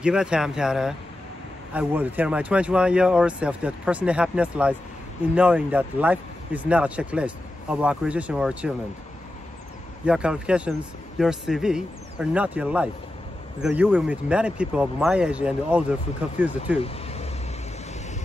Give it time, Tana. I would tell my 21 year old self that personal happiness lies in knowing that life is not a checklist of acquisition or achievement. Your qualifications, your CV, are not your life. Though you will meet many people of my age and older who confuse the two.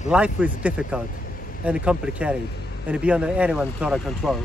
Life is difficult and complicated and beyond anyone's total control.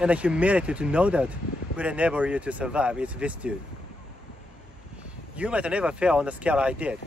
And the humility to know that will enable you to survive its vicissitude. You might never fail on the scale I did.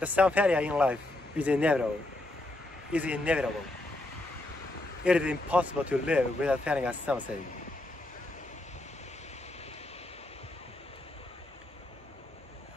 The some failure in life is inevitable. Is inevitable. It is impossible to live without failing at something.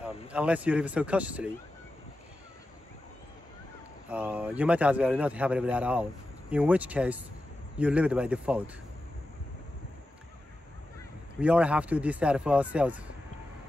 Um, unless you live so cautiously, uh, you might as well not have lived at all, in which case you lived by default. We all have to decide for ourselves.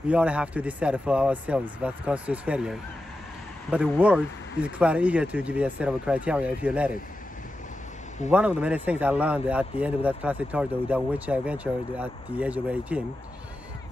We all have to decide for ourselves what constitutes failure. But the world is quite eager to give you a set of criteria if you let it. One of the many things I learned at the end of that classic corridor down which I ventured at the age of 18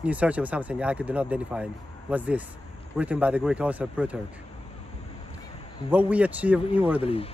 in search of something I could not identify was this, written by the Greek author Plutarch. What we achieve inwardly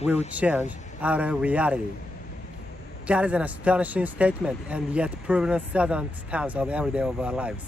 will change outer reality. That is an astonishing statement and yet proven thousand times of every day of our lives.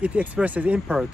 It expresses in part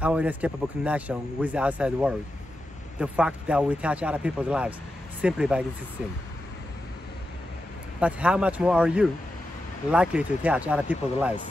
our inescapable connection with the outside world, the fact that we touch other people's lives simply by existing. But how much more are you likely to touch other people's lives?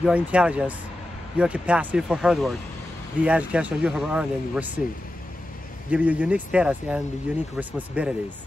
Your intelligence, your capacity for hard work, the education you have earned and received, give you unique status and unique responsibilities.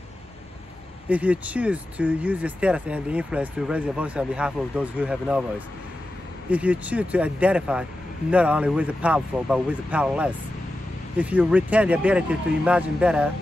If you choose to use your status and the influence to raise your voice on behalf of those who have no voice, if you choose to identify not only with the powerful but with the powerless, if you retain the ability to imagine better,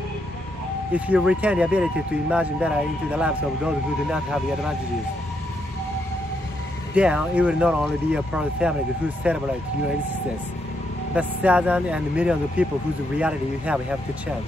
if you retain the ability to imagine better into the lives of those who do not have the advantages, then it will not only be a proud family who celebrate your existence, but thousands and millions of people whose reality you have have to change.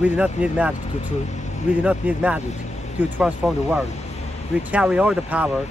We do not need magic to, to we do not need magic to transform the world. We carry all the power.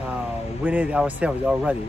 Uh, we need ourselves already.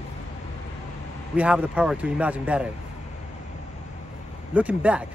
We have the power to imagine better. Looking back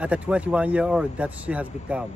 at the 21 year old that she has become,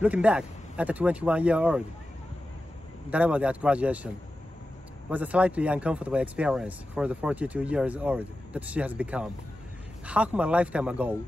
looking back at the 21 year old that I was at graduation, was a slightly uncomfortable experience for the 42 years old that she has become. How come a lifetime ago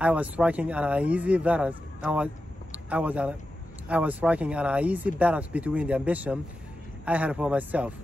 I was striking an uneasy balance. I was, I was, an, I was striking an uneasy balance between the ambition I had for myself.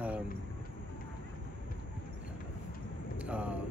Um, uh,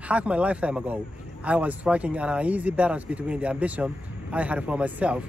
half my lifetime ago, I was striking an uneasy balance between the ambition I had for myself.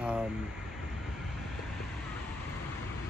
Um,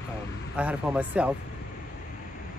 um, I had for myself,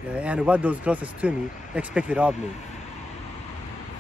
uh, and what those closest to me expected of me.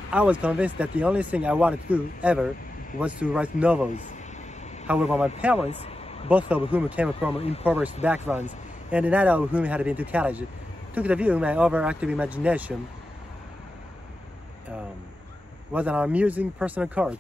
I was convinced that the only thing I wanted to do ever was to write novels. However, my parents, both of whom came from impoverished backgrounds and neither of whom had been to college, took the view my overactive imagination um, was an amusing personal quirk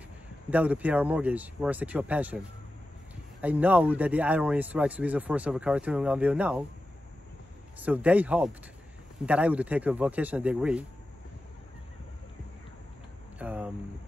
that would pay our mortgage or a secure pension. I know that the irony strikes with the force of a cartoon until now, so they hoped that I would take a vocational degree um,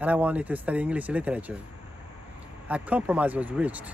and I wanted to study English literature. A compromise was reached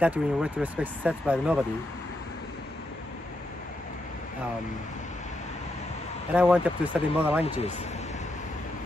that we in retrospect set by nobody. Um, and I went up to study modern languages.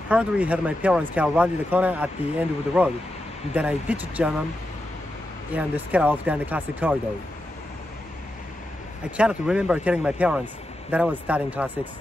Hardly had my parents car rounded the corner at the end of the road, then I ditched German and scattered off down the classic corridor. I cannot remember telling my parents that I was studying classics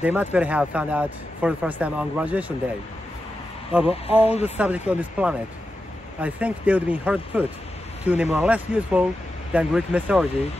they might well have found out for the first time on graduation day. Of all the subjects on this planet, I think they would be hard put to name one less useful than Greek mythology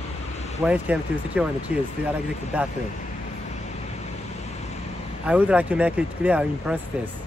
when it came to securing the keys to an executive bathroom. I would like to make it clear in parentheses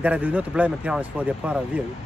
that I do not blame parents for their point of view.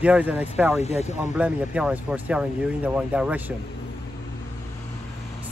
There is an expiry date on blaming parents for steering you in the wrong direction.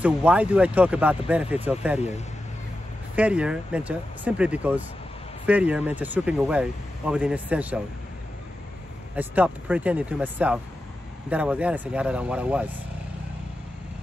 So why do I talk about the benefits of failure? Failure meant uh, simply because failure meant a stripping away of the essential. I stopped pretending to myself that I was anything other than what I was.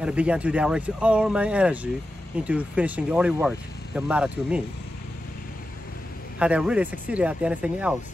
And I began to direct all my energy into finishing the only work that mattered to me. Had I really succeeded at anything else,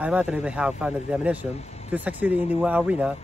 I might never have found the determination to succeed in the arena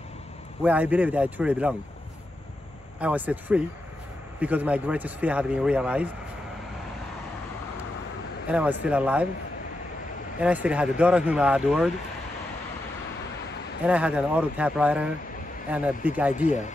where I believed I truly belonged. I was set free because my greatest fear had been realized, and I was still alive, and I still had a daughter whom I adored, and I had an auto typewriter and a big idea.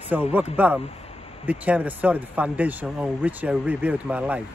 So rock bottom became the solid foundation on which I rebuilt my life.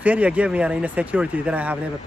Failure gave me an insecurity that I have never,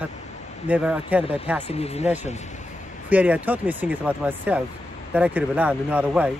never attained by passing examinations. Failure taught me things about myself that I could have learned no other way.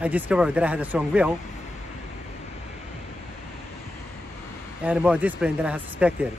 I discovered that I had a strong will and more discipline than I had suspected.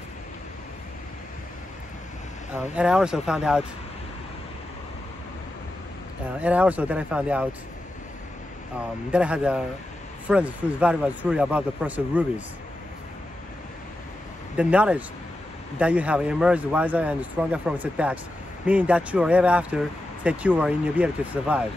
Um, and I also found out, uh, and I also then I found out um, that I had friends whose value was truly above the price of rubies. The knowledge that you have emerged wiser and stronger from setbacks, meaning that you are ever after secure in your ability to survive.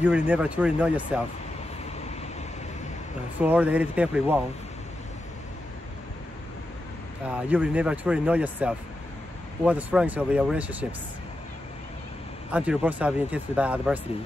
You will never truly know yourself. Uh, for the elite people wrong. Uh, you will never truly know yourself or the strengths of your relationships until both have been tested by adversity.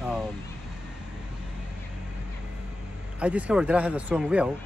Um, I discovered that I have a strong will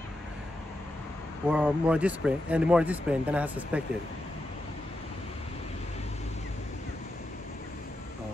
or more discipline and more discipline than I had suspected. Uh,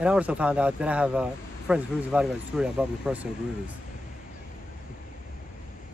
and I also found out that I have uh, friends whose value is truly above the personal rules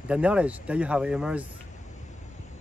the knowledge that you have emerged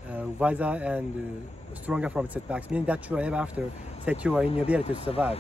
uh, wiser and uh, stronger from setbacks, meaning that you are ever after secure in your ability to survive.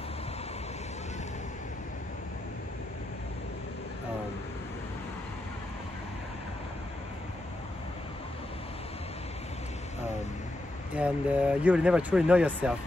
And uh, you will never truly know yourself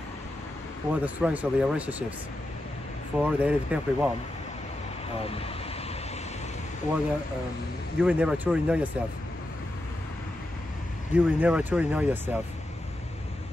or the strengths of your relationships for the elite one. Um, or the, um, you will never truly know yourself. You will never truly know yourself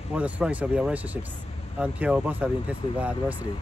or the strengths of your relationships until both have been tested by adversity.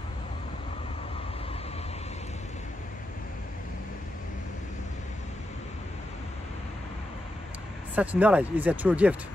Such knowledge is a true gift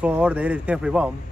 for the elite people one,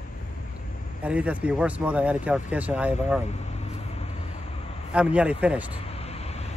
and it has been worth more than any qualification I ever earned. I'm nearly finished.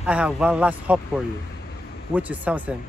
I have one last hope for you which is something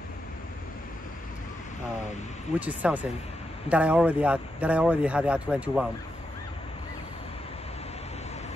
um, which is something that I already had, that I already had at 21.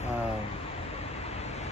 Um,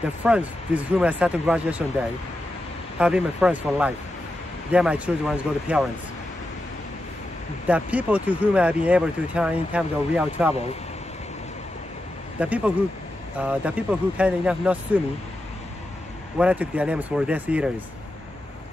the friends with whom I started graduation day have been my friends for life. They are my children's good parents. The people to whom I have been able to turn in times of real trouble, the people who, uh, the people who kind enough not sue me when I took their names for Death Eaters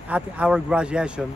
at our graduation,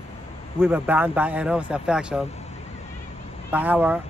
we were bound by enormous affection. By our,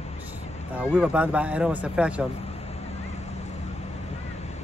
uh, we were bound by enormous affection.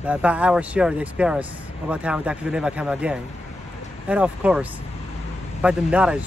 Uh, by our shared experience of a time that could never come again. And of course, by the knowledge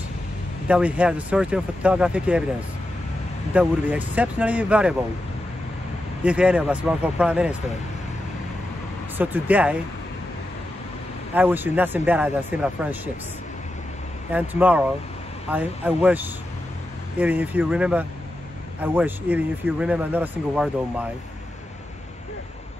that we had certain photographic evidence that would be exceptionally valuable if any of us run for prime minister. So today, I wish you nothing better than similar friendships and tomorrow I, I wish even if you remember I wish even if you remember not a single word of mine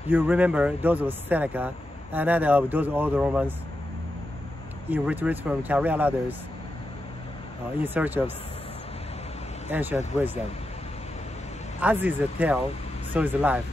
you remember those of Seneca and other of those old Romans in retreat from career ladders uh, in search of ancient wisdom. As is a tale, so is life.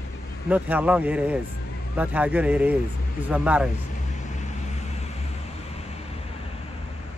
Not how long it is, but how good it is, is what matters.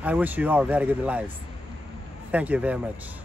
I wish you all very good lives. Thank you very much.